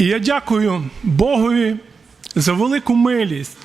І я дякую Богові за велику милість.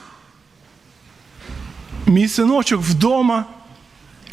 Мій синочок вдома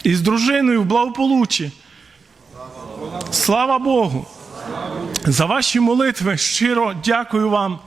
із дружиною в благополуччі. Слава Богу! За ваші молитви щиро дякую вам.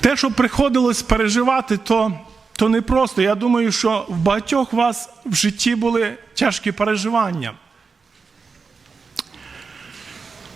Те, що приходилось переживати, то, то не просто. Я думаю, що в багатьох вас в житті були тяжкі переживання.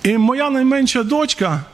І моя найменша дочка.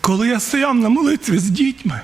Коли я стояв на молитві з дітьми,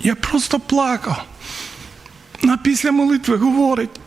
я просто плакав. Вона після молитви говорить.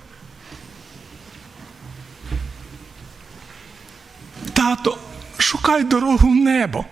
Тато, шукай дорогу в небо.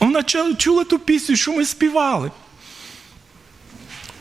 Вона чула ту пісню, що ми співали.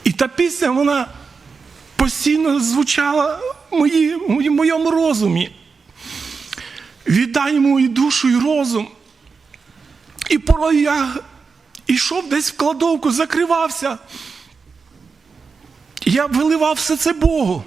І та пісня, вона постійно звучала в, моєму розумі. Віддай йому і душу, і розум. І порой я йшов десь в кладовку, закривався. Я виливав все це Богу.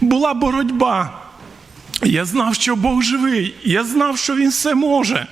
Була боротьба. Я знав, що Бог живий. Я знав, що Він все може.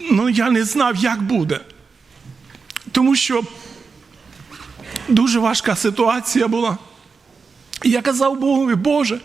Ну я не знав, як буде. Тому що дуже важка ситуація була. Я казав Богові, Боже,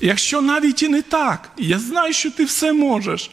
якщо навіть і не так, я знаю, що ти все можеш.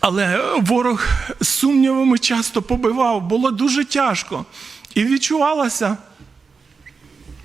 Але ворог з сумнівами часто побивав, було дуже тяжко. І відчувалася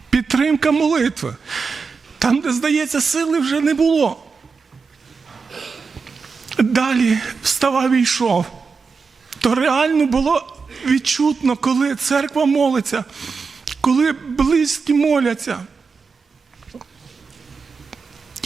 підтримка молитви. Там, де, здається, сили вже не було. Далі вставав і йшов. То реально було відчутно, коли церква молиться, коли близькі моляться.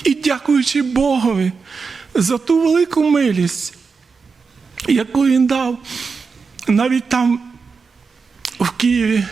І дякуючи Богові за ту велику милість, яку він дав, навіть там в Києві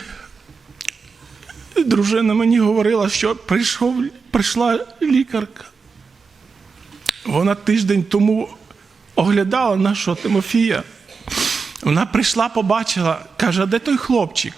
дружина мені говорила, що прийшов, прийшла лікарка. Вона тиждень тому оглядала нашого Тимофія. Вона прийшла, побачила, каже, а де той хлопчик?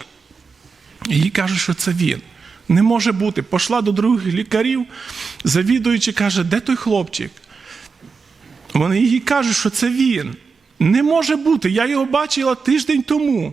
Їй каже, що це він. Не може бути. Пішла до других лікарів, завідуючи, каже, де той хлопчик? Вони їй кажуть, що це він. Не може бути. Я його бачила тиждень тому.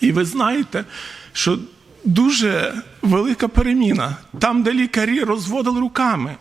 І ви знаєте, що дуже велика переміна. Там, де лікарі розводили руками.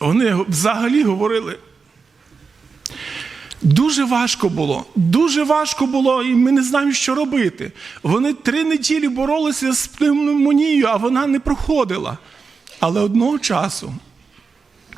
Вони взагалі говорили. Дуже важко було, дуже важко було, і ми не знаємо, що робити. Вони три неділі боролися з пневмонією, а вона не проходила. Але одного часу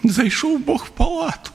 зайшов Бог в палату.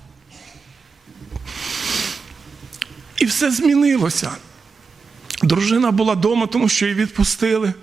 І все змінилося. Дружина була вдома, тому що її відпустили.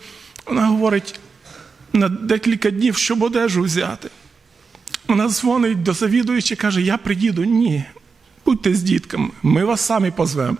Вона говорить на декілька днів, щоб одежу взяти. Вона дзвонить до завідуючи, каже: Я приїду. Ні, будьте з дітками, ми вас самі позвемо.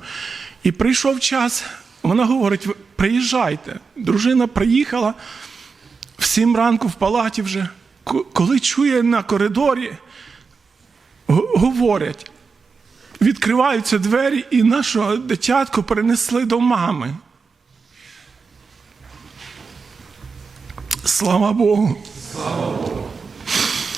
І прийшов час, вона говорить: приїжджайте. Дружина приїхала в сім ранку в палаті вже. Коли чує на коридорі, говорять, відкриваються двері, і нашого дитятку перенесли до мами. Слава Богу.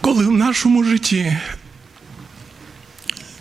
Коли в нашому житті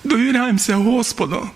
довіряємося Господу,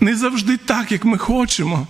не завжди так, як ми хочемо,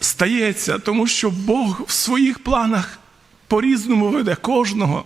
стається, тому що Бог в своїх планах по-різному веде кожного.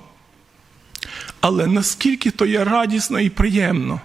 Але наскільки то є радісно і приємно,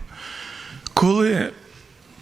коли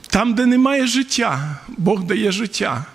там, де немає життя, Бог дає життя.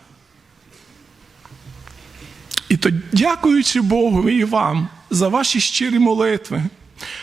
І то, дякуючи Богу і вам за ваші щирі молитви,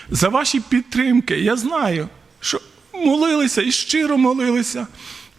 за ваші підтримки, я знаю, що молилися і щиро молилися,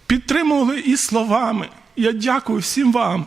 підтримували і словами. Я дякую всім вам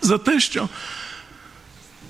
за те, що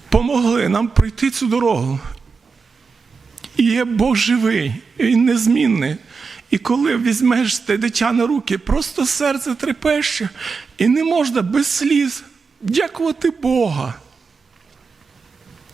помогли нам пройти цю дорогу. І є Бог живий, Він незмінний. І коли візьмеш те дитя на руки, просто серце трепеще, і не можна без сліз дякувати Бога.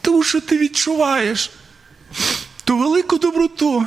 Тому що ти відчуваєш ту велику доброту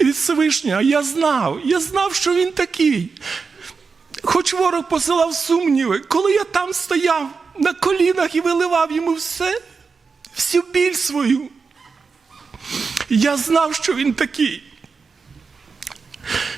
від Всевишнього. Я знав, я знав, що він такий. Хоч ворог посилав сумніви, коли я там стояв на колінах і виливав йому все, всю біль свою. Я знав, що він такий.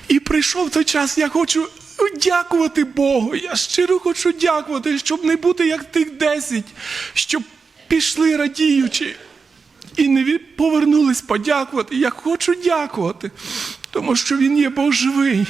І прийшов той час, я хочу дякувати Богу. Я щиро хочу дякувати, щоб не бути як тих десять, щоб пішли радіючи і не повернулись подякувати. Я хочу дякувати, тому що він є Бог живий.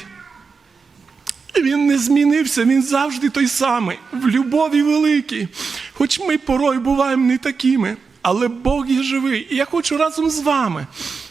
Він не змінився, він завжди той самий, в любові великій. Хоч ми порой буваємо не такими, але Бог є живий. І я хочу разом з вами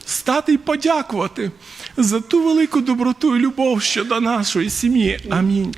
стати і подякувати за ту велику доброту і любов щодо нашої сім'ї. Амінь.